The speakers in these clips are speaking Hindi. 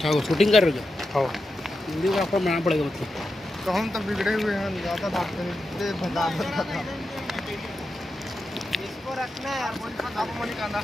क्या वो शूटिंग कर रहे हो हाँ। वीडियोग्राफर बनाना पड़ेगा मतलब तो हम तो बिगड़े हुए हैं ज़्यादा भागते नहीं बता बता इसको रखना है यार आप मन कांदा।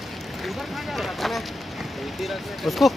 उधर कहाँ जा रहा है? उसको?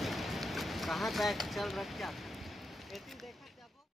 कहाँ बैग चल रख क्या? देखा।